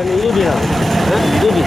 ఇది ఇది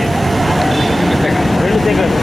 రెండు సెకండ్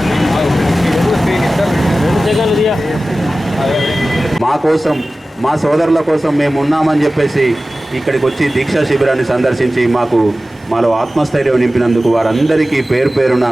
రెండు సెకండ్లు దియా మా కోసం మా సోదరుల కోసం మేము ఉన్నామని చెప్పేసి ఇక్కడికి వచ్చి దీక్షా శిబిరాన్ని సందర్శించి మాకు మాలో ఆత్మస్థైర్యం నింపినందుకు వారందరికీ పేరు పేరున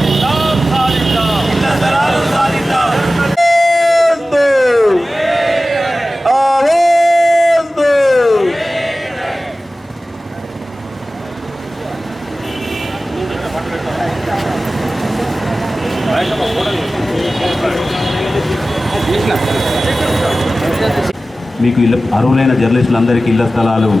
మీకు ఇళ్ళ అర్హులైన జర్నలిస్టులందరికీ ఇళ్ళ స్థలాలు.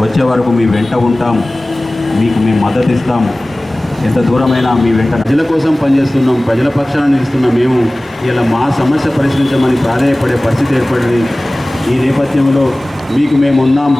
వచ్చే వరకు మీ వెంట ఉంటాం. మీకు మేము మద్దతు ఇస్తాం. ఎంత దూరమైనా మీ వెంట ప్రజల కోసం పనిచేస్తున్నాం. ప్రజల పక్షాన నిలుస్తున్న మేము ఇలా మా సమస్య పరిష్కరించమని ప్రాధాయపడే పరిస్థితి ఏర్పడింది. ఈ నేపథ్యంలో మీకు మేము ఉన్నాం.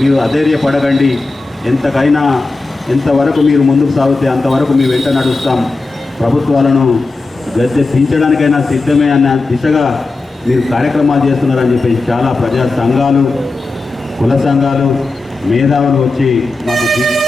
మీరు అధైర్యపడకండి. ఎంతకైనా ఎంతవరకు మీరు ముందుకు సాగితే అంతవరకు మీ వెంట నడుస్తాం. ప్రభుత్వాలను గద్దె దించడానికైనా సిద్ధమే అన్న దిశగా మీరు కార్యక్రమాలు చేస్తున్నారని చెప్పేసి చాలా ప్రజా సంఘాలు కుల సంఘాలు మేధావులు వచ్చి మాకు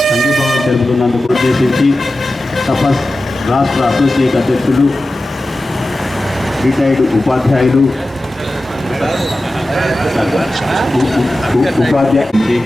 సంఘీభావం తెలుపుతున్నందుకు ఉద్దేశించి తపస్ రాష్ట్ర అసోసియేట్ అధ్యక్షులు రిటైర్డ్ ఉపాధ్యాయులు ఉపాధ్యాయులు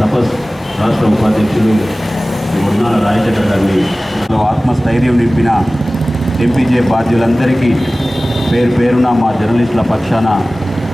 తపస్ రాష్ట్ర ఉపాధ్యక్షులు ఉన్నాల రాజశేఖర్ గారిని ఆత్మస్థైర్యం నింపిన ఎంపీజే బాధ్యులందరికీ పేరు పేరున మా జర్నలిస్టుల పక్షాన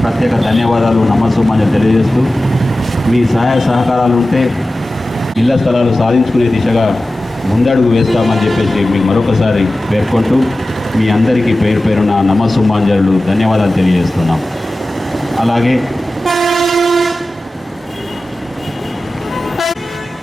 ప్రత్యేక ధన్యవాదాలు నమస్సుమని తెలియజేస్తూ మీ సహాయ సహకారాలు ఉంటే ఇళ్ళ స్థలాలు సాధించుకునే దిశగా ముందడుగు వేస్తామని చెప్పేసి మీకు మరొకసారి పేర్కొంటూ మీ అందరికీ పేరు పేరున నమస్సుమాంజలు ధన్యవాదాలు తెలియజేస్తున్నాం. అలాగే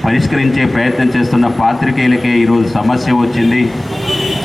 పరిష్కరించే ప్రయత్నం చేస్తున్న పాత్రికేయులకే ఈరోజు సమస్య వచ్చింది.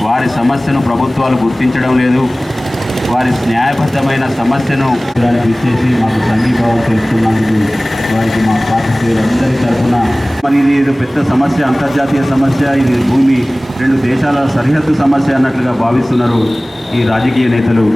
వారి సమస్యను ప్రభుత్వాలు గుర్తించడం లేదు. వారి న్యాయబద్ధమైన సమస్యను దానికి ఇచ్చేసి మాకు సంఘీభావం తెలుపుతున్నందుకు వారికి మా పాత్రికేయులందరి తరఫున. మరి ఇది ఏదో పెద్ద సమస్య అంతర్జాతీయ సమస్య ఇది భూమి రెండు దేశాల సరిహద్దు సమస్య అన్నట్లుగా భావిస్తున్నారు ఈ రాజకీయ నేతలు.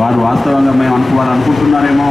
వారు వాస్తవంగా మేము అనుకు వారు అనుకుంటున్నారేమో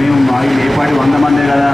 మేము మా ఈ ఏపాటి వంద మందే కదా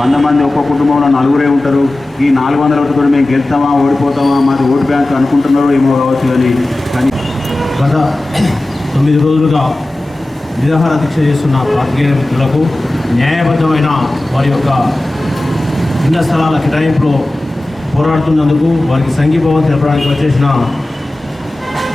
వంద మంది ఒక్కో కుటుంబంలో నలుగురే ఉంటారు. ఈ నాలుగు వందల ఒకటి మేము గెలుస్తామా ఓడిపోతామా మాది ఓటు బ్యాంక్ అనుకుంటున్నారో ఏమో కావచ్చు కానీ కానీ గత తొమ్మిది రోజులుగా నిరాహార దీక్ష చేస్తున్న పాత్రికేయ మిత్రులకు న్యాయబద్ధమైన వారి యొక్క ఇళ్ళ స్థలాల కేటాయింపులో పోరాడుతున్నందుకు వారికి సంఘీభావం తెలపడానికి వచ్చేసిన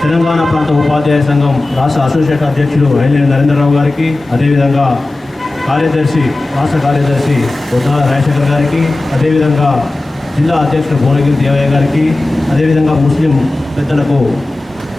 తెలంగాణ ప్రాంత ఉపాధ్యాయ సంఘం రాష్ట్ర అసోసియేట్ అధ్యక్షులు ఐలేని నరేంద్రరావు గారికి అదేవిధంగా కార్యదర్శి రాష్ట్ర కార్యదర్శి బొద్దాల రాజశేఖర్ గారికి అదేవిధంగా జిల్లా అధ్యక్షుడు భువనగిరి దేవయ్య గారికి అదేవిధంగా ముస్లిం పెద్దలకు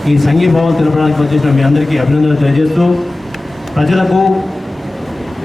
ఈ సంఘీభావం తెలపడానికి వచ్చేసిన మీ అందరికీ అభినందనలు తెలియజేస్తూ ప్రజలకు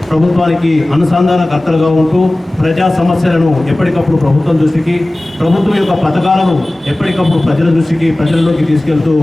ప్రభుత్వానికి అనుసంధానకర్తలుగా ఉంటూ ప్రజా సమస్యలను ఎప్పటికప్పుడు ప్రభుత్వం దృష్టికి ప్రభుత్వం యొక్క పథకాలను ఎప్పటికప్పుడు ప్రజల దృష్టికి ప్రజల్లోకి తీసుకెళ్తూ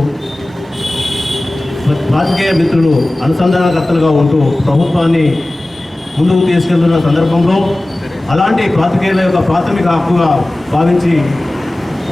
రాజకీయ మిత్రులు అనుసంధానకర్తలుగా ఉంటూ ప్రభుత్వాన్ని ముందుకు తీసుకెళ్తున్న సందర్భంలో అలాంటి పాతికేయుల యొక్క ప్రాథమిక హక్కుగా భావించి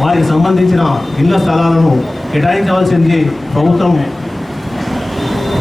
వారికి సంబంధించిన ఇళ్ళ స్థలాలను కేటాయించవలసింది ప్రభుత్వం.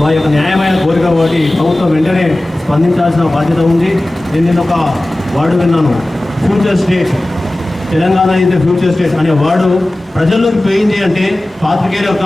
వారి యొక్క న్యాయమైన కోరిక ఒకటి ప్రభుత్వం వెంటనే స్పందించాల్సిన బాధ్యత ఉంది. నేను నిన్న ఒక వార్డు విన్నాను. Future state Telangana is the future state అనే వార్డు ప్రజల్లోకి పోయింది అంటే పాత్రికేయుల యొక్క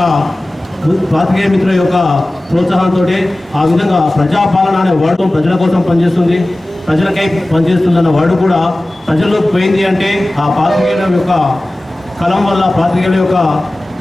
పాత్రికేయ మిత్రుల యొక్క ప్రోత్సాహంతో ఆ విధంగా ప్రజాపాలన అనే వార్డు ప్రజల కోసం పనిచేస్తుంది. ప్రజలకై పనిచేస్తుందన్న వార్డు కూడా ప్రజల్లోకి పోయింది అంటే ఆ పాత్రికేయుల యొక్క కలం వల్ల పాత్రికేయుల యొక్క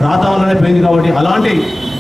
రాత వల్లనే పోయింది కాబట్టి అలాంటి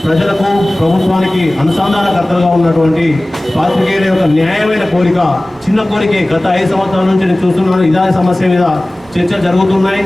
ప్రజలకు ప్రభుత్వానికి అనుసంధానకర్తలుగా ఉన్నటువంటి పాత్రికేయుల యొక్క న్యాయమైన కోరిక చిన్న కోరికే గత ఐదు సంవత్సరాల నుంచి నేను చూస్తున్నాను. ఇదే సమస్య మీద చర్చలు జరుగుతున్నాయి.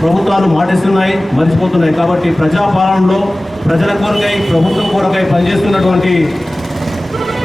ప్రభుత్వాలు మాటిస్తున్నాయి మర్చిపోతున్నాయి. కాబట్టి ప్రజాపాలనలో ప్రజల కొరకై ప్రభుత్వం కొరకై పనిచేస్తున్నటువంటి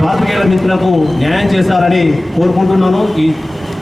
పాత్రికేయుల మిత్రులకు న్యాయం చేశారని కోరుకుంటున్నాను. ఈ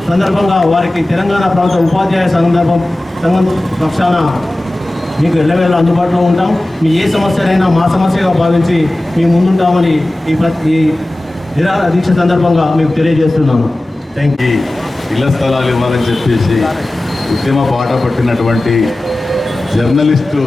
సందర్భంగా వారికి తెలంగాణ ప్రాంత ఉపాధ్యాయ సందర్భం సంఘం పక్షాన మీకు ఎల్లవేళ అందుబాటులో ఉంటాం. మీ ఏ సమస్యనైనా మా సమస్యగా భావించి మేము ముందుంటామని ఈ ఈ నిరాహార దీక్ష సందర్భంగా మీకు తెలియజేస్తున్నాను. థ్యాంక్ యూ ఇళ్ళ స్థలాలు ఇవ్వాలని చెప్పేసి ఉద్యమ పాట పట్టినటువంటి జర్నలిస్టు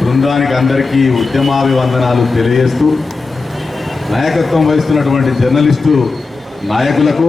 బృందానికి అందరికీ ఉద్యమాభివందనాలు తెలియజేస్తూ నాయకత్వం వహిస్తున్నటువంటి జర్నలిస్టు నాయకులకు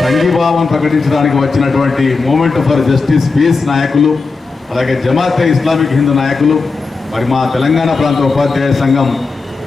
సంఘీభావం ప్రకటించడానికి వచ్చినటువంటి మూమెంట్ ఫర్ జస్టిస్ పీస్ నాయకులు అలాగే జమాతే ఇస్లామిక్ హిందూ నాయకులు మరి మా తెలంగాణ ప్రాంత ఉపాధ్యాయ సంఘం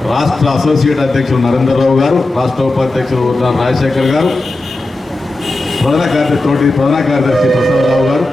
రాష్ట్ర అసోసియేట్ అధ్యక్షులు నరేంద్రరావు గారు రాష్ట్ర ఉపాధ్యక్షులు రాజశేఖర్ గారు ప్రధాన కార్యదర్శి తోటి ప్రధాన కార్యదర్శి ప్రసాదరావు గారు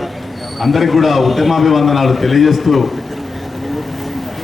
అందరికీ కూడా ఉద్యమాభివందనాలు తెలియజేస్తూ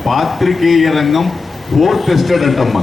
పాత్రికేయ రంగం ఫోర్ టెస్టెడ్ అంటమ్మా.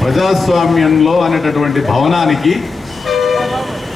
ప్రజాస్వామ్యంలో అనేటటువంటి భవనానికి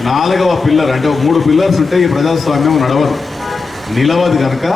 నాలుగవ పిల్లర్ అంటే ఒక మూడు పిల్లర్స్ ఉంటే ఈ ప్రజాస్వామ్యం నడవదు. నిలవదు కనుక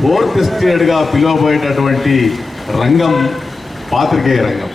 ఫోర్త్ స్టేట్గా పిలువబోయేటటువంటి రంగం పాత్రికేయ రంగం.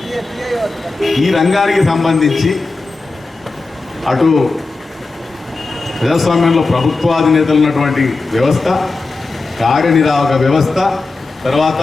ఈ రంగానికి సంబంధించి అటు ప్రజాస్వామ్యంలో ప్రభుత్వాధినేతలు ఉన్నటువంటి వ్యవస్థ కార్యనిర్వాహక వ్యవస్థ తర్వాత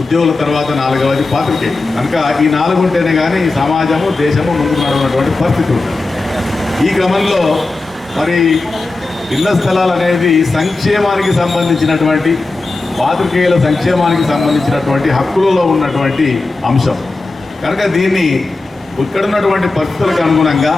ఉద్యోగుల తర్వాత నాలుగవది పాత్రికే కనుక ఈ నాలుగు ఉంటేనే కానీ ఈ సమాజము దేశము ముందుకు నడవనటువంటి పరిస్థితి ఉంటుంది. ఈ క్రమంలో మరి ఇళ్ళ స్థలాలు అనేది సంక్షేమానికి సంబంధించినటువంటి పాత్రికేయుల సంక్షేమానికి సంబంధించినటువంటి హక్కులలో ఉన్నటువంటి అంశం. కనుక దీన్ని ఇక్కడ ఉన్నటువంటి పరిస్థితులకు అనుగుణంగా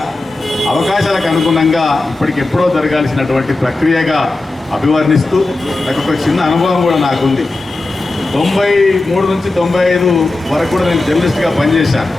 అవకాశాలకు అనుగుణంగా ఇప్పటికెప్పుడో జరగాల్సినటువంటి ప్రక్రియగా అభివర్ణిస్తూ నాకు ఒక చిన్న అనుభవం కూడా నాకుంది. తొంభై మూడు నుంచి తొంభై ఐదు వరకు కూడా నేను జర్నలిస్ట్గా పనిచేశాను.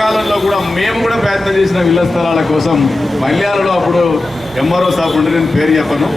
కాలంలో కూడా మేము కూడా ప్రయత్నం చేసిన ఇళ్ళ స్థలాల కోసం మల్యాలలో అప్పుడు ఎంఆర్ఓ సాబ్ ఉంటే నేను పేరు చెప్పను.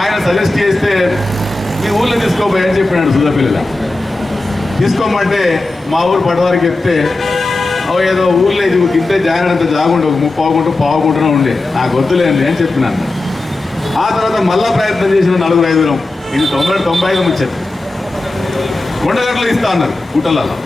ఆయన సజెస్ట్ చేస్తే మీ ఊళ్ళో తీసుకోబోయని అని చెప్పినాడు సుధాపిల్ల తీసుకోమంటే మా ఊరు పడవారికి చెప్తే ఏదో ఊళ్ళో ఇది తింటే జాయినంత జాగుండే ఒక ముప్పావుకుంటూ పావుకుంటూనే ఉండే. నాకు వద్దులేండి అని చెప్పినాను. ఆ తర్వాత మళ్ళా ప్రయత్నం చేసిన నలుగురు ఐదుగురం ఇది తొంభై తొంభై ఐదు ముచ్చట కుండగట్లు ఇస్తా అన్నారు గుట్టలలో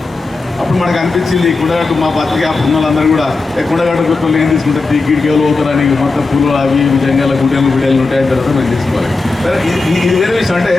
అప్పుడు మనకు అనిపించింది కుండగట్టు మా పత్రిక అప్పుడు వాళ్ళందరూ కూడా ఏ కుండగట్టు గుట్టలు ఏం తీసుకుంటే టీకీడికేలు అవుతారని మొత్తం పూలు అవి ఇవి జంగల గుడ్డలు బిడ్డలు ఉంటాయని తర్వాత మేము తీసుకోవాలి సరే, ఇది వేరే విషయం అంటే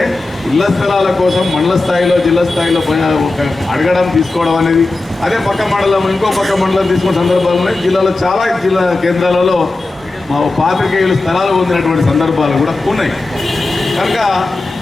ఇళ్ళ స్థలాల కోసం మండల స్థాయిలో జిల్లా స్థాయిలో ఒక అడగడం తీసుకోవడం అనేది అదే పక్క మండలం ఇంకో పక్క మండలం తీసుకున్న సందర్భాలు ఉన్నాయి జిల్లాలో చాలా జిల్లా కేంద్రాలలో మా పాత్రికేయులు స్థలాలు పొందినటువంటి సందర్భాలు కూడా ఉన్నాయి. కనుక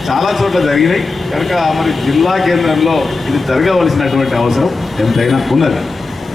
చాలా చోట్ల జరిగినాయి. కనుక మరి జిల్లా కేంద్రంలో ఇది జరగవలసినటువంటి అవసరం ఎంతైనా ఉన్నది.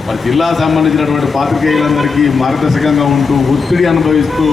మరి జిల్లా సంబంధించినటువంటి పాత్రికేయులందరికీ మార్గదర్శకంగా ఉంటూ ఒత్తిడి అనుభవిస్తూ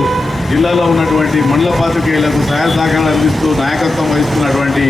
జిల్లాలో ఉన్నటువంటి మండల పాత్రికేయులకు సహాయ సహకారాలు అందిస్తూ నాయకత్వం వహిస్తున్నటువంటి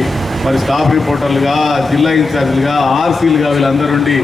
మరి స్టాఫ్ రిపోర్టర్లుగా జిల్లా ఇన్ఛార్జీలుగా ఆర్సీలుగా వీళ్ళందరూ ఉండి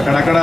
అక్కడక్కడ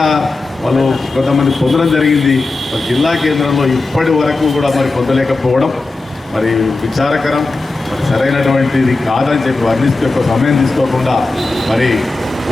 వాళ్ళు కొంతమంది పొందడం జరిగింది. జిల్లా కేంద్రంలో ఇప్పటి వరకు కూడా మరి పొందలేకపోవడం మరి విచారకరం. సరైనటువంటిది కాదని చెప్పి వర్ణిస్తూ ఎక్కువ సమయం తీసుకోకుండా మరి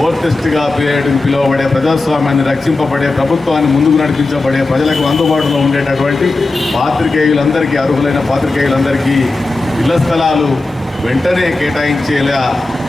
ఓర్టెస్ట్గా పీరియడ్ పిలువబడే ప్రజాస్వామ్యాన్ని రక్షింపబడే ప్రభుత్వాన్ని ముందుకు నడిపించబడే ప్రజలకు అందుబాటులో ఉండేటటువంటి పాత్రికేయులందరికీ అర్హులైన పాత్రికేయులందరికీ ఇళ్ళ స్థలాలు వెంటనే కేటాయించేలా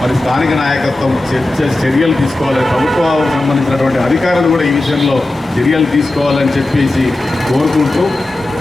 మరి స్థానిక నాయకత్వం చర్చ చర్యలు తీసుకోవాలి. ప్రభుత్వాలకు సంబంధించినటువంటి అధికారులు కూడా ఈ విషయంలో చర్యలు తీసుకోవాలని చెప్పేసి కోరుకుంటూ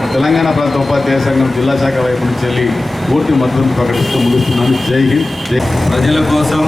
తెలంగాణ ప్రాంత ఉపాధ్యాయ సంఘం జిల్లా శాఖ వైపు నుంచి వెళ్ళి పూర్తి మద్దతు ప్రకటిస్తూ ముగిస్తున్నాను. జై హింద్. జై ప్రజల కోసం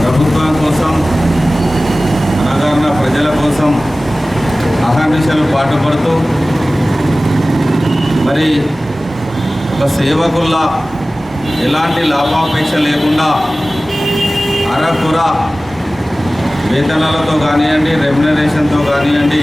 ప్రభుత్వం కోసం అనగారిన ప్రజల కోసం అహర్నిశలు పాటుపడుతూ మరి ఒక సేవకుల్లా ఎలాంటి లాభాపేక్ష లేకుండా అరకుర వేతనాలతో కానివ్వండి రెమ్యునరేషన్తో కానివ్వండి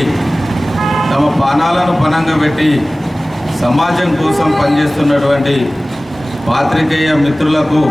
తమ పానాలను పణంగా పెట్టి సమాజం కోసం పనిచేస్తున్నటువంటి పాత్రికేయ మిత్రులకు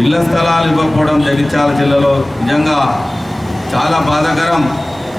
ఇళ్ళ స్థలాలు ఇవ్వకపోవడం జగిత్యాల జిల్లాలో నిజంగా చాలా బాధాకరం.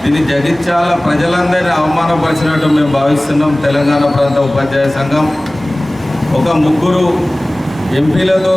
ఇది జగిత్యాల ప్రజలందరినీ అవమానపరిచినట్టు మేము భావిస్తున్నాం. తెలంగాణ ప్రాంత ఉపాధ్యాయ సంఘం. ఒక ముగ్గురు ఎంపీలతో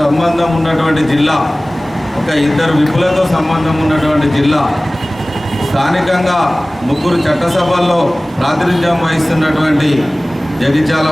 సంబంధం ఉన్నటువంటి జిల్లా. ఒక ఇద్దరు విపులతో సంబంధం ఉన్నటువంటి జిల్లా. స్థానికంగా ముగ్గురు చట్టసభల్లో ప్రాతినిధ్యం వహిస్తున్నటువంటి జగిత్యాల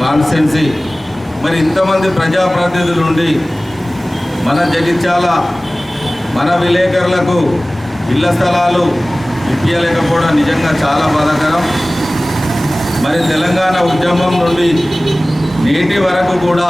కాన్స్టెన్సీ మరి ఇంతమంది ప్రజాప్రతినిధులు ఉండి మన జగిత్యాల మన విలేకరులకు ఇళ్ళ స్థలాలు ఇప్పించలేకపోవడం నిజంగా చాలా బాధాకరం. మరి తెలంగాణ ఉద్యమం నుండి నేటి వరకు కూడా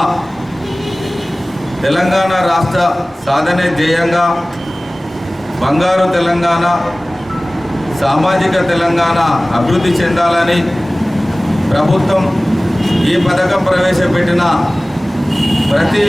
తెలంగాణ రాష్ట్ర సాధనే ధ్యేయంగా బంగారు తెలంగాణ సామాజిక తెలంగాణ అభివృద్ధి చెందాలని ప్రభుత్వం ఈ పథకం ప్రవేశపెట్టిన ప్రతి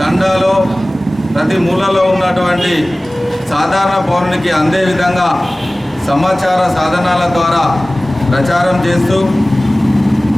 తండాలో ప్రతి మూలలో ఉన్నటువంటి సాధారణ పౌరునికి అందే విధంగా సమాచార సాధనాల ద్వారా ప్రచారం చేస్తూ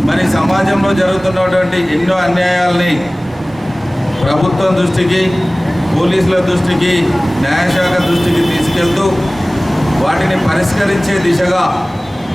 మరి సమాజంలో జరుగుతున్నటువంటి ఎన్నో అన్యాయాల్ని ప్రభుత్వం దృష్టికి పోలీసుల దృష్టికి న్యాయశాఖ దృష్టికి తీసుకెళ్తూ వాటిని పరిష్కరించే దిశగా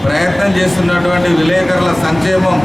ప్రయత్నం చేస్తున్నటువంటి విలేకరుల సంక్షేమం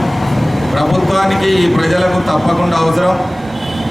ప్రభుత్వానికి ఈ ప్రజలకు తప్పకుండా అవసరం.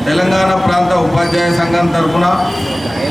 తెలంగాణ ప్రాంత ఉపాధ్యాయ సంఘం తరఫున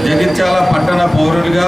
జగిత్యాల పట్టణ పౌరుడిగా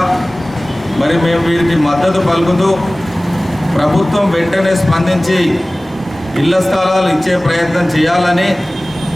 మరి మేము వీరికి మద్దతు పలుకుతూ ప్రభుత్వం వెంటనే స్పందించి ఇళ్ళ స్థలాలు ఇచ్చే ప్రయత్నం చేయాలని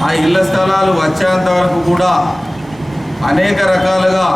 ఆ ఇళ్ళ స్థలాలు వచ్చేంత వరకు కూడా అనేక రకాలుగా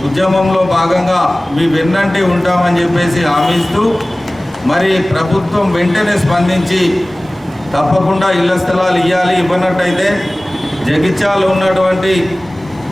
ఉద్యమంలో భాగంగా మీ వెన్నంటి ఉంటామని చెప్పేసి హామీస్తూ మరి ప్రభుత్వం వెంటనే స్పందించి తప్పకుండా ఇళ్ళ స్థలాలు ఇవ్వాలి ఇవ్వనట్టయితే జగిత్యాలు ఉన్నటువంటి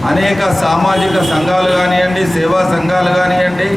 అనేక సామాజిక సంఘాలు కానివ్వండి సేవా సంఘాలు కానివ్వండి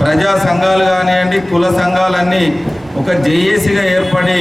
ప్రజా సంఘాలు కానివ్వండి కుల సంఘాలన్నీ ఒక జేఏసీగా ఏర్పడి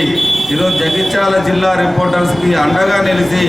ఈరోజు జగిత్యాల జిల్లా రిపోర్టర్స్కి అండగా నిలిచి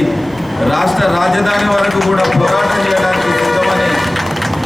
రాష్ట్ర రాజధాని వరకు కూడా పోరాటం చేయడానికి సిద్ధమని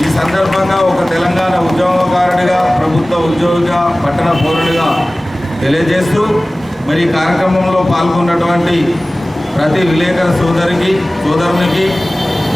ఈ సందర్భంగా ఒక తెలంగాణ ఉద్యోగకారుడిగా ప్రభుత్వ ఉద్యోగిగా పట్టణ పౌరుడిగా తెలియజేస్తూ మరి కార్యక్రమంలో పాల్గొన్నటువంటి ప్రతి విలేకరు సోదరికి సోదరునికి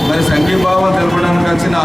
మరి సంఘీభావం తెలపడానికి వచ్చిన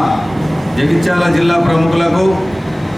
జగిత్యాల జిల్లా ప్రముఖులకు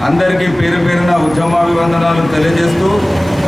అందరికీ పేరు పేరున ఉద్యమాభివందనాలు తెలియజేస్తూ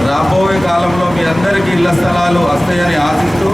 రాబోయే కాలంలో మీ అందరికీ ఇళ్ళ స్థలాలు వస్తాయని ఆశిస్తూ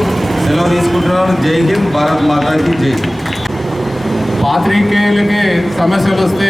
సెలవు తీసుకుంటున్నాను. జై హింద్ భారత్ మాతాకి జై. పాత్రికేయులకే సమస్యలు వస్తే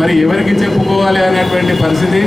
మరి ఎవరికి చెప్పుకోవాలి అనేటువంటి పరిస్థితి.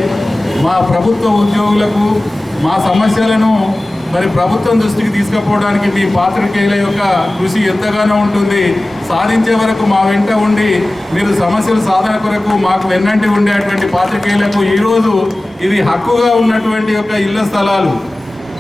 మా ప్రభుత్వ ఉద్యోగులకు మా సమస్యలను మరి ప్రభుత్వం దృష్టికి తీసుకుపోవడానికి మీ పాత్రికేయుల యొక్క కృషి ఎంతగానో ఉంటుంది. సాధించే వరకు మా వెంట ఉండి మీరు సమస్యల సాధన కొరకు మాకు వెన్నంటి ఉండేటువంటి పాత్రికేయులకు ఈరోజు ఇది హక్కుగా ఉన్నటువంటి యొక్క ఇళ్ళ స్థలాలు.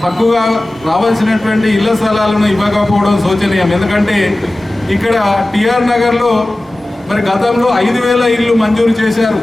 హక్కుగా రావాల్సినటువంటి ఇళ్ళ స్థలాలను ఇవ్వకపోవడం శోచనీయం. ఎందుకంటే ఇక్కడ టిఆర్ నగర్లో మరి గతంలో ఐదు వేల ఇల్లు మంజూరు చేశారు.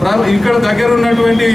ప్ర- ఇక్కడ దగ్గర ఉన్నటువంటి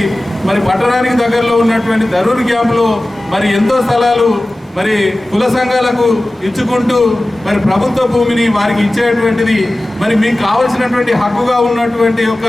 మరి పట్టణానికి దగ్గరలో ఉన్నటువంటి ధరూర్ క్యాంపులో మరి ఎంతో స్థలాలు మరి కుల సంఘాలకు ఇచ్చుకుంటూ మరి ప్రభుత్వ భూమిని వారికి ఇచ్చేటువంటిది మరి మీకు కావలసినటువంటి హక్కుగా ఉన్నటువంటి ఒక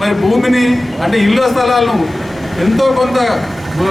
మరి భూమిని అంటే ఇళ్ళ స్థలాలను ఎంతో కొంత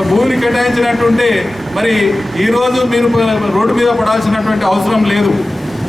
భూమిని కేటాయించినట్టుంటే మరి ఈరోజు మీరు రోడ్డు మీద పడాల్సినటువంటి అవసరం లేదు.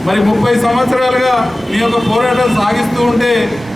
మరి ముప్పై సంవత్సరాలుగా మీ యొక్క పోరాటం సాగిస్తూ ఉంటే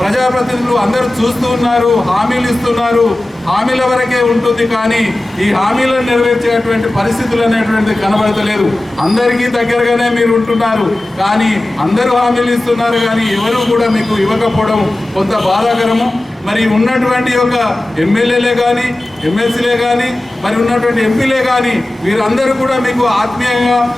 ప్రజాప్రతినిధులు అందరూ చూస్తూ ఉన్నారు హామీలు ఇస్తున్నారు. హామీల వరకే ఉంటుంది కానీ ఈ హామీలను నెరవేర్చేటువంటి పరిస్థితులు అనేటువంటిది కనబడతలేదు. అందరికీ దగ్గరగానే మీరు ఉంటున్నారు. కానీ అందరూ హామీలు ఇస్తున్నారు కానీ ఎవరు కూడా మీకు ఇవ్వకపోవడం కొంత బాధాకరము. మరి ఉన్నటువంటి ఒక ఎమ్మెల్యేలే కానీ ఎమ్మెల్సీలే కానీ మరి ఉన్నటువంటి ఎంపీలే కానీ వీరందరూ కూడా మీకు ఆత్మీయంగా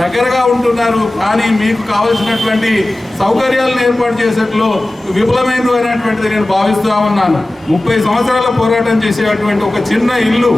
దగ్గరగా ఉంటున్నారు. కానీ మీకు కావలసినటువంటి సౌకర్యాలను ఏర్పాటు చేసేట్లో విఫలమైంది అనేటువంటిది నేను భావిస్తూ ఉన్నాను. ముప్పై సంవత్సరాల పోరాటం చేసేటువంటి ఒక చిన్న ఇల్లు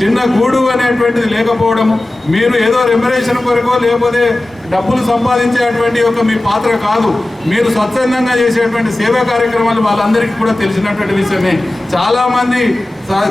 చిన్న గూడు అనేటువంటిది లేకపోవడము మీరు ఏదో రెమ్యురేషన్ కొరకో లేకపోతే డబ్బులు సంపాదించేటువంటి ఒక మీ పాత్ర కాదు. మీరు స్వచ్ఛందంగా చేసేటువంటి సేవా కార్యక్రమాలు వాళ్ళందరికీ కూడా తెలిసినటువంటి విషయమే. చాలామంది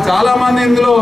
చాలామంది ఇందులో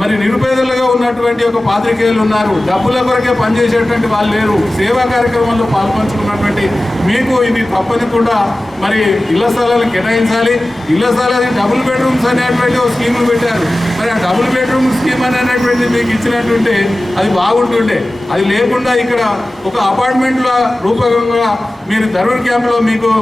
మరి నిరుపేదలుగా ఉన్నటువంటి ఒక పాత్రికేయులు ఉన్నారు. డబ్బుల కొరకే పనిచేసేటువంటి వాళ్ళు లేరు. సేవా కార్యక్రమంలో పాల్పంచుకున్నటువంటి మీకు ఇది తప్పనికుండా మరి ఇళ్ళ స్థలాలు కేటాయించాలి. ఇళ్ళ స్థలాలు డబుల్ బెడ్రూమ్స్ అనేటువంటి ఒక స్కీములు పెట్టారు. మరి ఆ డబుల్ బెడ్రూమ్ స్కీమ్ అనేటువంటిది మీకు ఇచ్చినట్టుంటే అది బాగుంటుండే. అది లేకుండా ఇక్కడ ఒక అపార్ట్మెంట్ల రూపకంగా మీరు ధరూర్ క్యాంప్లో మీకు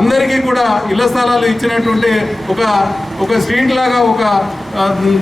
అందరికీ కూడా ఇళ్ళ స్థలాలు ఇచ్చినట్టుంటే ఒక ఒక స్ట్రీట్ లాగా ఒక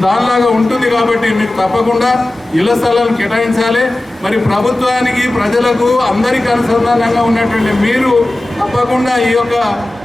దానిలాగా ఉంటుంది కాబట్టి మీకు తప్పకుండా ఇళ్ళ స్థలాలు కేటాయించాలి. మరి ప్రభుత్వానికి ప్రజలకు అందరికీ అనుసంధానంగా ఉన్నటువంటి మీరు తప్పకుండా ఈ యొక్క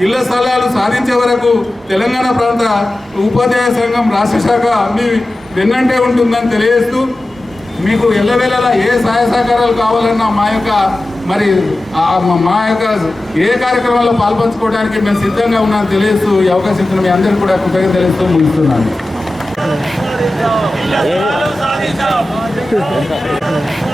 ఇళ్ళ స్థలాలు సాధించే వరకు తెలంగాణ ప్రాంత ఉపాధ్యాయ సంఘం రాష్ట్ర శాఖ మీ వెన్నంటే ఉంటుందని తెలియజేస్తూ మీకు ఎల్లవేళలా ఏ సహాయ సహకారాలు కావాలన్నా మా యొక్క మరి మా- యొక్క ఏ కార్యక్రమాల్లో పాల్పంచుకోవడానికి మేము సిద్ధంగా ఉన్నాను తెలియజేస్తూ ఈ అవకాశం ఇచ్చిన మీ అందరికీ కూడా కృతజ్ఞత తెలుస్తూ ముగిస్తున్నాను.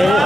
ఏది